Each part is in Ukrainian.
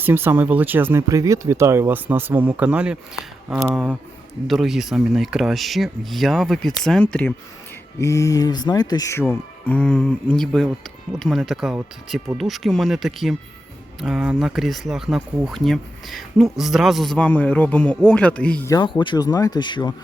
Всім самий величезний привіт! Вітаю вас на своєму каналі. Дорогі самі найкращі. Я в епіцентрі. І знаєте що? Ніби от, от в мене така, от ці подушки у мене такі на кріслах на кухні. Ну, зразу з вами робимо огляд, і я хочу, знаєте що,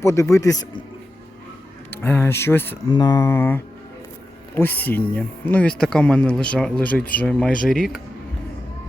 подивитись е, щось на осіннє. Ну, ось така в мене лежить вже майже рік.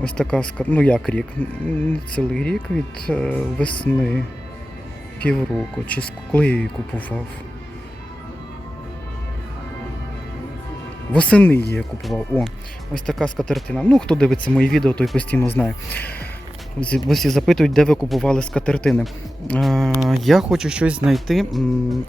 Ось така, ну як рік, не цілий рік від е, весни півроку. Чи коли я її купував? Восени її я купував. О, ось така скатертина. Ну, хто дивиться мої відео, той постійно знає. Всі запитують, де ви купували скатертини. Е, я хочу щось знайти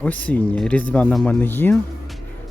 осіннє. Різдвяна в мене є.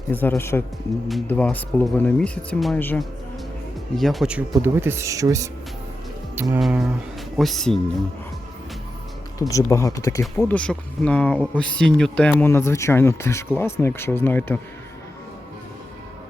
І зараз ще два з половиною місяці майже. Я хочу подивитись щось е, осіннє. Тут вже багато таких подушок на осінню тему. Надзвичайно теж класно, якщо знаєте,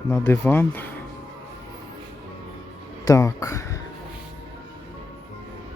на диван. Так.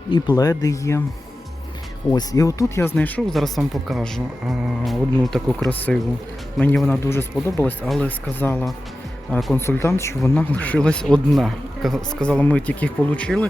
І пледи є. Ось, і отут я знайшов, зараз вам покажу а, одну таку красиву. Мені вона дуже сподобалась, але сказала консультант, що вона лишилась одна. Сказала, ми тільки їх отримали,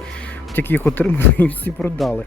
тільки їх отримали і всі продали.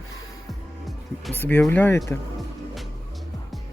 Ви собі уявляєте?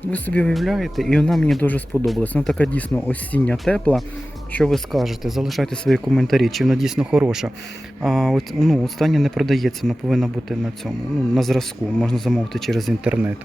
Ви собі уявляєте? І вона мені дуже сподобалась. Вона така дійсно осіння тепла. Що ви скажете? Залишайте свої коментарі, чи вона дійсно хороша. А от, ну, остання не продається, вона повинна бути на цьому, ну, на зразку, можна замовити через інтернет.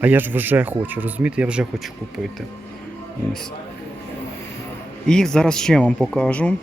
А я ж вже хочу, розумієте, я вже хочу купити. Ось. І їх зараз ще вам покажу.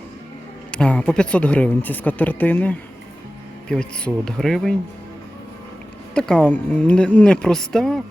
По 500 гривень ці скатертини. 500 гривень. Така непроста.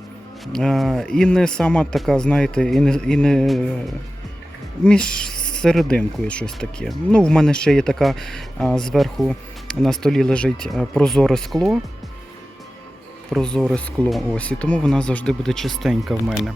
а, і не сама така, знаєте, і не, і не між серединкою щось таке. Ну, в мене ще є така зверху на столі лежить прозоре скло. Прозоре скло, ось, і тому вона завжди буде чистенька в мене.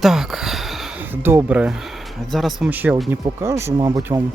Так, добре. Зараз вам ще одні покажу, мабуть, вам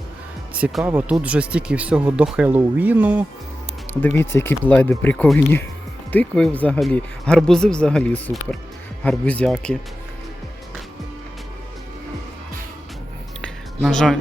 цікаво. Тут вже стільки всього до Хеллоуіну. Дивіться, які пледи прикольні. Тикви взагалі. Гарбузи взагалі супер. Гарбузяки. На жаль,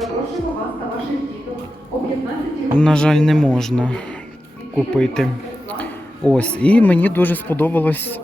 Запрошуємо вас та ваших діток о 15 на жаль, не можна купити. Ось, і мені дуже сподобалось.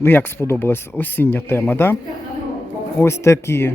Ну як сподобалась осіння тема, да? Ось такі.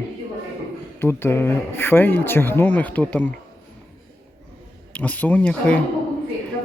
Тут е, феї чи гноми, хто там. Соняхи.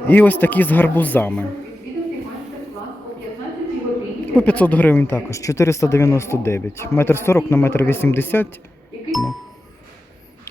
І ось такі з гарбузами. відвідати майстер-клас о 15 годині. По 500 гривень також, 499. Метр 40 на метр 80.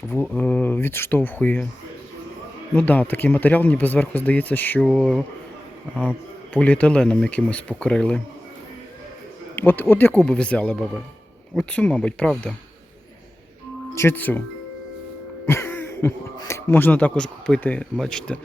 Ну, е, відштовхує. Ну так, да, такий матеріал ніби зверху здається, що поліетиленом якимось покрили. От, от яку би взяли би ви? Оцю, мабуть, правда? Чи цю? Можна також купити, бачите,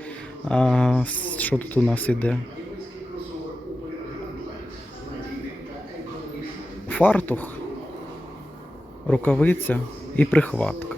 а, що тут у нас іде? Фартух, рукавиця і прихватка.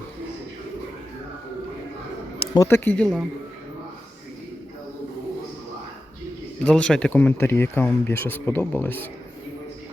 Отакі діла. Залишайте коментарі, яка вам більше сподобалась.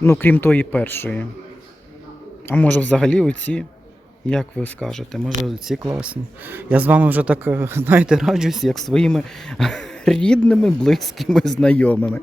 Ну, крім тої першої. А може взагалі оці? Як ви скажете, може ці класні. Я з вами вже так, е, знаєте, раджусь, як своїми рідними, близькими, знайомими.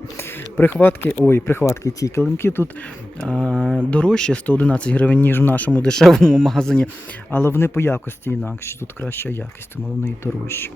Прихватки, ой, прихватки ті килимки тут е, дорожчі 111 гривень, ніж в нашому дешевому магазині, але вони по якості інакші. Тут краща якість, тому вони і дорожчі.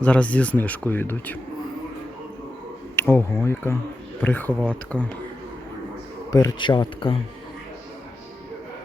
Зараз зі знижкою йдуть. Ого, яка прихватка. Перчатка.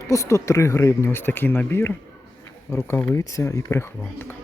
По 103 гривні ось такий набір, рукавиця і прихватка.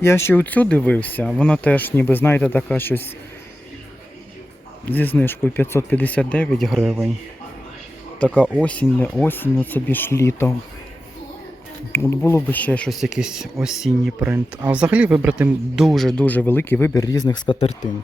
Я ще оцю дивився, вона теж ніби, знаєте, така щось зі знижкою 559 гривень. Така осінь, не осінь, ну це більш літо. От було б ще щось якийсь осінній принт. А взагалі вибрати дуже-дуже великий вибір різних скатертин.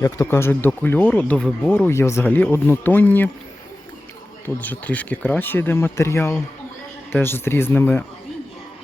Як то кажуть, до кольору, до вибору є взагалі однотонні. Тут вже трішки краще йде матеріал. Теж з різними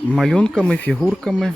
малюнками, фігурками.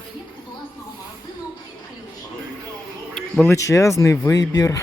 Величезний вибір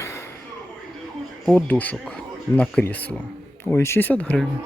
подушок на крісло. Ой, 60 гривень.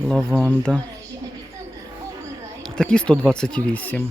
Лаванда. Такі 128.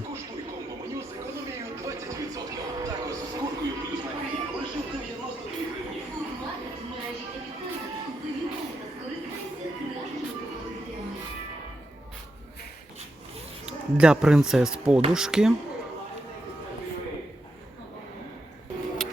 Для принцес подушки.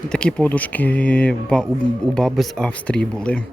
Такі подушки у- баби з Австрії були.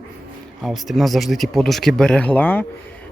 Австрія вона завжди ті подушки берегла,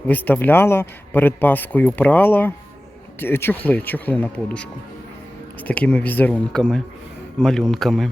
виставляла, перед Паскою прала. Чухли, чухли на подушку. З такими візерунками, малюнками.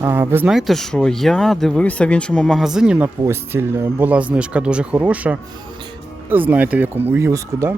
А, ви знаєте, що я дивився в іншому магазині на постіль. Була знижка дуже хороша. Знаєте, в якому юску, да?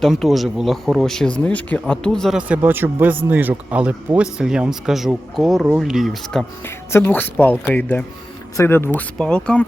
Там теж були хороші знижки, а тут зараз я бачу без знижок, але постіль, я вам скажу, королівська. Це двохспалка йде. Це йде двохспалка.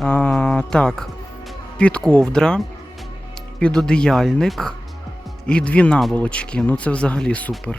А, так, під ковдра, під одіяльник і дві наволочки. Ну це взагалі супер.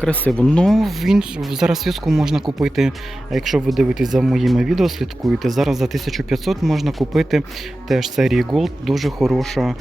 Красиво. Ну, в інш... зараз візку можна купити, якщо ви дивитесь за моїми відео, слідкуєте, зараз за 1500 можна купити теж серії Gold. Дуже хороша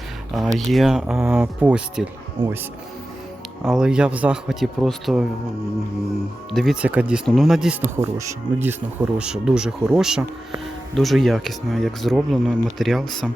є постіль. Ось. Але я в захваті просто дивіться, яка дійсно. Ну вона дійсно хороша. Ну дійсно хороша, дуже хороша, дуже якісна, як зроблено, матеріал сам.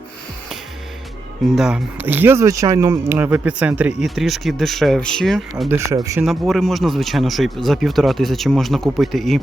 Да. Є, звичайно, в епіцентрі і трішки дешевші, дешевші набори можна. Звичайно, що і за півтора тисячі можна купити і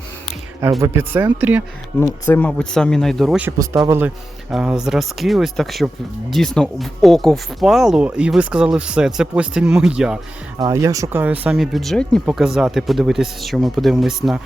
е, в епіцентрі. Ну, це, мабуть, самі найдорожчі. Поставили е, зразки, ось так, щоб дійсно в око впало, і ви сказали все, це постіль моя. А я шукаю самі бюджетні показати, подивитися, що ми подивимось на,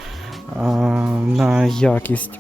а, на якість.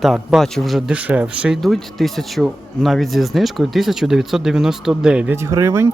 Так, бачу, вже дешевше йдуть. Тисячу, навіть зі знижкою 1999 гривень.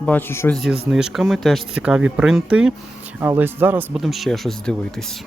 Бачу, що зі знижками, теж цікаві принти. Але зараз будемо ще щось дивитись.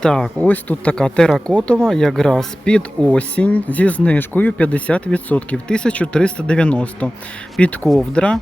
Так, ось тут така теракотова, якраз під осінь зі знижкою 50%, 1390. Під ковдра,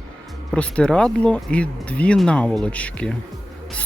простирадло і дві наволочки.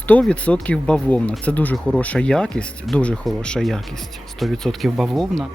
100% бавовна. Це дуже хороша якість, дуже хороша якість. 100% бавовна.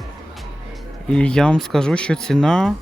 І я вам скажу, що ціна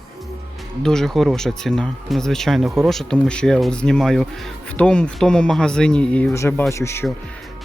дуже хороша ціна. Надзвичайно хороша, тому що я от знімаю в тому, в тому магазині і вже бачу, що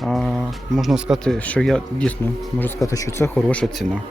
а, можна сказати, що я дійсно можу сказати, що це хороша ціна.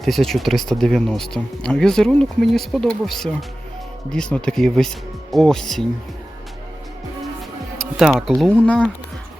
1390. А візерунок мені сподобався. Дійсно такий весь осінь. Так, луна.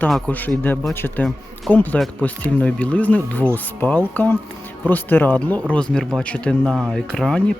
Також йде, бачите, комплект постільної білизни, двоспалка, простирадло, розмір бачите на екрані,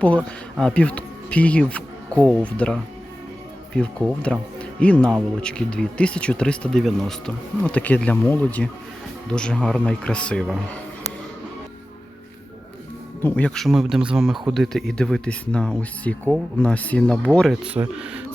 пів, півковдра. Півковдра. І наволочки дві, 1390. Ну, таке для молоді. Дуже гарна і красива. Ну, якщо ми будемо з вами ходити і дивитись на ці ков, на ці набори, це,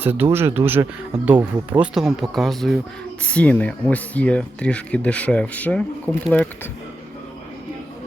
це дуже-дуже довго. Просто вам показую ціни. Ось є трішки дешевше комплект.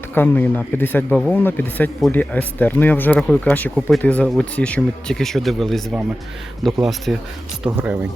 Тканина 50 бавовна, 50 поліестер. Ну я вже рахую краще купити за оці, що ми тільки що дивились з вами, докласти 100 гривень.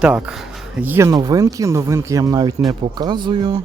Так, є новинки. Новинки я вам навіть не показую,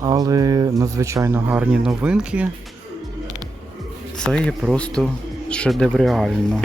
але надзвичайно гарні новинки. Це є просто шедевреально.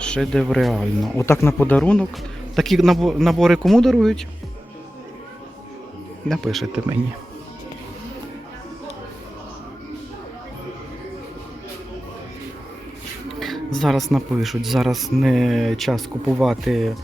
Шедевреально. Отак на подарунок. Такі набори кому дарують? Напишете мені. Зараз напишуть, зараз не час купувати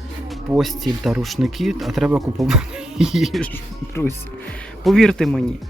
постіль та рушники, а треба купувати їжу, друзі. Повірте мені,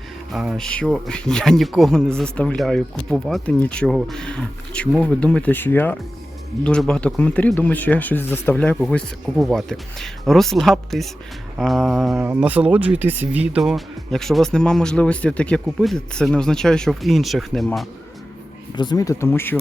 що я нікого не заставляю купувати нічого. Чому ви думаєте, що я дуже багато коментарів думають, що я щось заставляю когось купувати? Розслабтесь, насолоджуйтесь відео. Якщо у вас немає можливості таке купити, це не означає, що в інших нема. Розумієте, тому що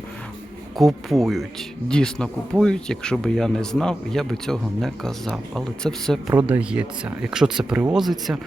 купують. Дійсно купують. Якщо би я не знав, я би цього не казав. Але це все продається. Якщо це привозиться,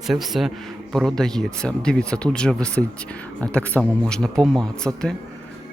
це все продається. Дивіться, тут вже висить е, так само можна помацати,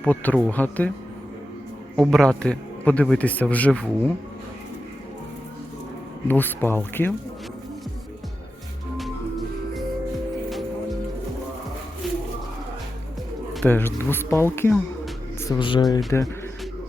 потрогати, обрати, подивитися вживу. Двуспалки. Теж двуспалки. Це вже йде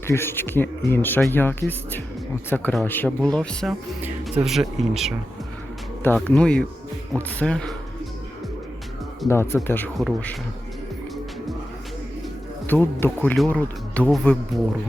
трішечки інша якість. Оця краща була вся. Це вже інша. Так, ну і оце. Да, це теж хороше. Тут до кольору, до вибору.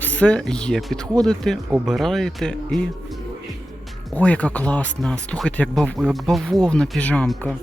Все є. Підходите, обираєте і. Ой, яка класна! Слухайте, як, бав... як бавовна піжамка.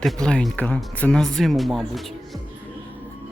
Тепленька. Це на зиму, мабуть.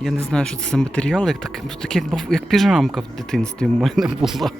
Я не знаю, що це за матеріал, як так, ну, так як, як піжамка в дитинстві в мене була.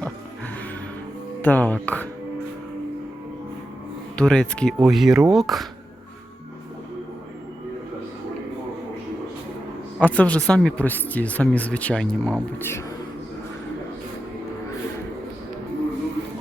Так. Турецький огірок. А це вже самі прості, самі звичайні, мабуть.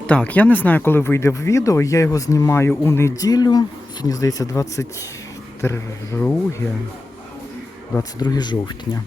Так, я не знаю, коли вийде в відео. Я його знімаю у неділю. Сьогодні, здається, 23 22 жовтня.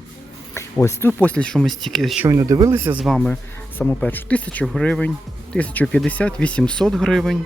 Ось тут постіль, що ми стільки щойно дивилися з вами, саму першу 1000 гривень, 1050, 800 гривень.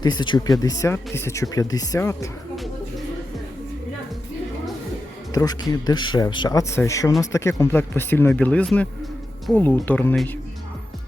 1050, 1050. Трошки дешевше. А це що у нас таке комплект постільної білизни полуторний.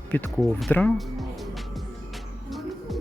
Під ковдра.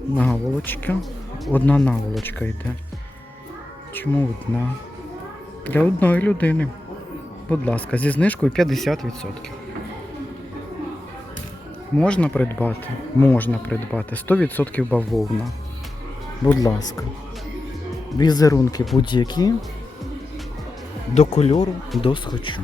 Наволочка. Одна наволочка йде. Чому одна? Для одної людини. Будь ласка, зі знижкою 50%. Можна придбати? Можна придбати. 100% бавовна. Будь ласка. Візерунки будь-які. До кольору, до схочу.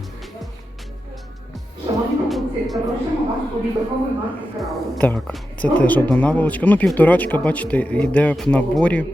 Так, це теж одна наволочка. Ну, півторачка, бачите, йде в наборі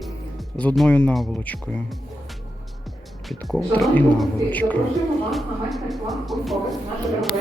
з одною наволочкою. Під ковдра і наволочка.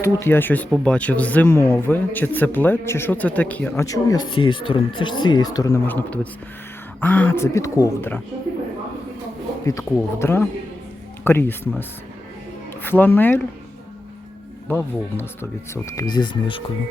Тут я щось побачив зимове, чи це плед, чи що це таке. А чому я з цієї сторони? Це ж з цієї сторони можна подивитися. А, це під ковдра. Під ковдра. Крісмес. Фланель. Бавовна 100% зі знижкою.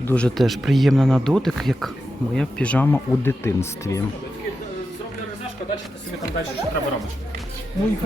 Дуже теж приємна на дотик, як моя піжама у дитинстві. Зроблю розяжку, далі ти собі там далі що треба робиш. Ну.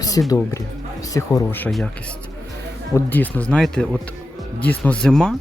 Всі добрі, всі хороша якість. От дійсно, знаєте, от дійсно зима.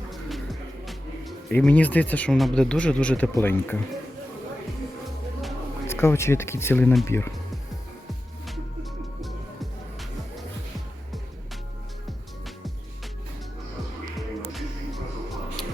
І мені здається, що вона буде дуже-дуже тепленька. Цікаво, чи є такий цілий набір.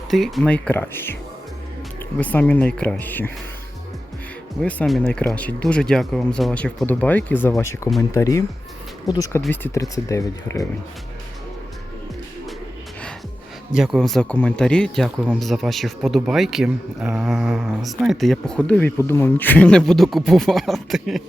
Ти найкращий. Ви самі найкращі. Ви самі найкращі. Дуже дякую вам за ваші вподобайки, за ваші коментарі. Подушка 239 гривень. Дякую вам за коментарі, дякую вам за ваші вподобайки. А, знаєте, я походив і подумав, нічого я не буду купувати.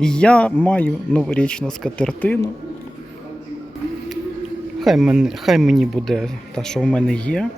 Я маю новорічну скатертину. Хай, мен, хай мені буде та, що в мене є.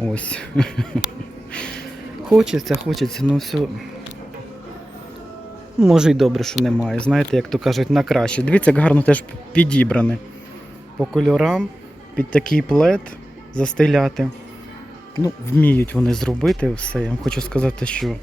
Ось. Хочеться, хочеться, ну все. Може й добре, що немає. Знаєте, як то кажуть, на краще. Дивіться, як гарно теж підібране. По кольорам, під такий плед застеляти. Ну, вміють вони зробити все. Я вам хочу сказати, що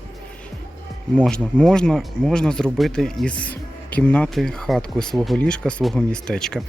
можна, можна, можна зробити із кімнати хатку свого ліжка, свого містечка.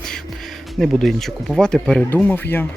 Не буду я нічого купувати, передумав я.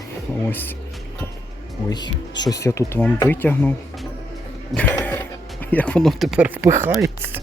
Ось. Ой, щось я тут вам витягнув. Як воно тепер впихається.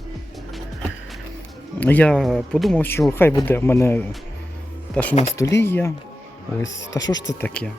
Я подумав, що хай буде в мене та, що на столі є. Ось, та що ж це таке?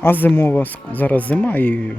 А зимова, зараз зима і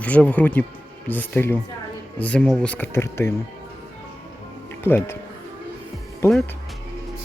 вже в грудні застелю зимову скатертину. Плед. Плед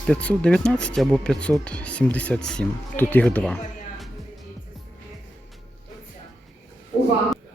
519 або 577. Тут їх два.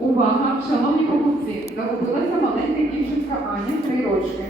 Увага! Шановні покупці! Загубилася маленька дівчинка Аня, три рочки.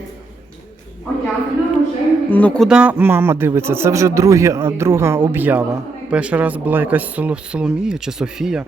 Ну куди мама дивиться? Це вже другі, друга об'ява. Перший раз була якась Соло- Соломія чи Софія,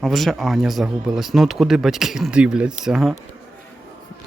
а вже Аня загубилась. Ну от куди батьки дивляться, га?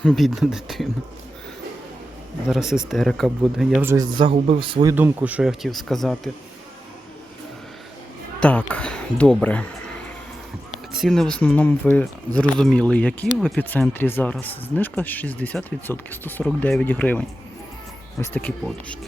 Бідна дитина. Зараз істерика буде. Я вже загубив свою думку, що я хотів сказати. Так, добре. Ціни в основному ви зрозуміли, які в епіцентрі зараз. Знижка 60%, 149 гривень. Ось такі подушки.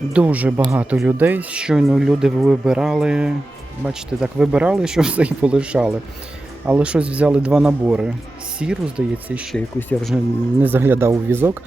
Дуже багато людей. Щойно люди вибирали. Бачите, так вибирали, що все і полишали. Але щось взяли два набори. Сіру, здається, ще якусь. Я вже не заглядав у візок.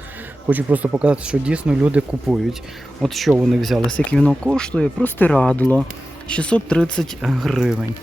Хочу просто показати, що дійсно люди купують. От що вони взяли? Скільки воно коштує? Простирадло 630 гривень.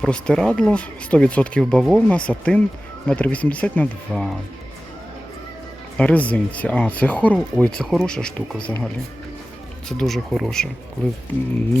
Простирадло 100% бавовна, сатин, 1,80 на 2. Резинці. А, це хоро... Ой, це хороша штука взагалі. Це дуже хороша. Коли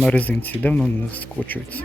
на резинці йде, воно не скочується.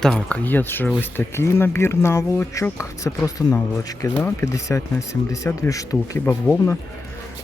Так, є ще ось такий набір наволочок. Це просто наволочки, да? 50 на 72 штуки, бавовна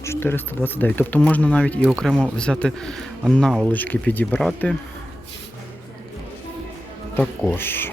429. Тобто можна навіть і окремо взяти наволочки підібрати. Також.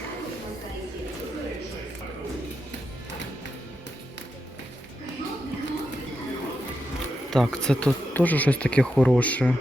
Так, це тут теж щось таке хороше.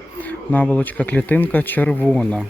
Наволочка клітинка червона.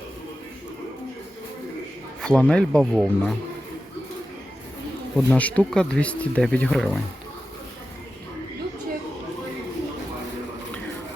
Фланель бавовна. Одна штука 209 гривень.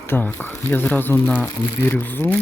Так, я зразу на бірюзу.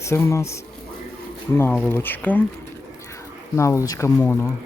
Це в нас наволочка. Наволочка моно.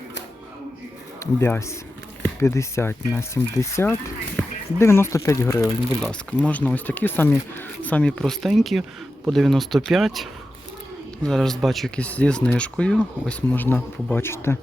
Бязь 50 на 70. 95 гривень, будь ласка. Можна ось такі самі, самі простенькі по 95. Зараз бачу якісь зі знижкою. Ось можна побачити.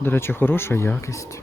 До речі, хороша якість.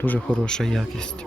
Дуже хороша якість.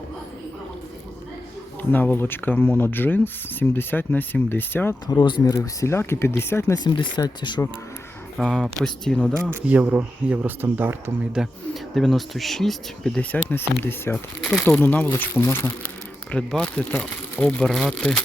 Наволочка моноджинс 70 на 70. Розміри всілякі, 50 на 70, ті, що а, постійно, да? євро, євростандартом йде. 96, 50 на 70. Тобто одну наволочку можна придбати та обирати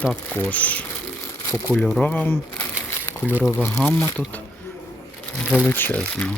також по кольорам. Кольорова гамма тут величезна.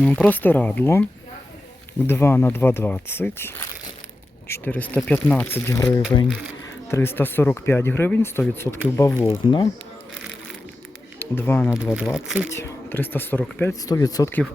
М, Простирадло 2 на 2,20, 415 гривень, 345 гривень, 100% бавовна. 2 на 2,20, 345, 100%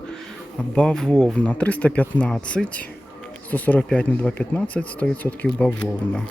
бавовна. 315, 145 на 2,15, 100% бавовна.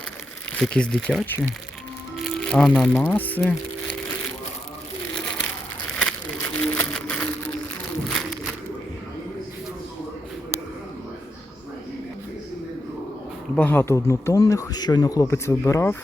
Якісь дитячі. Ананаси. Багато однотонних. Щойно хлопець вибирав.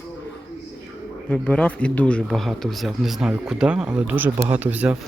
Вибирав і дуже багато взяв. Не знаю куди, але дуже багато взяв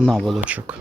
наволочок.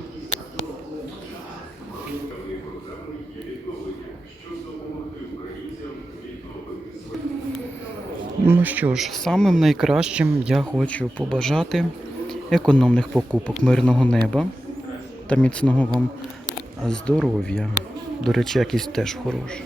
Ну що ж, самим найкращим я хочу побажати економних покупок, мирного неба та міцного вам здоров'я. До речі, якість теж хороша.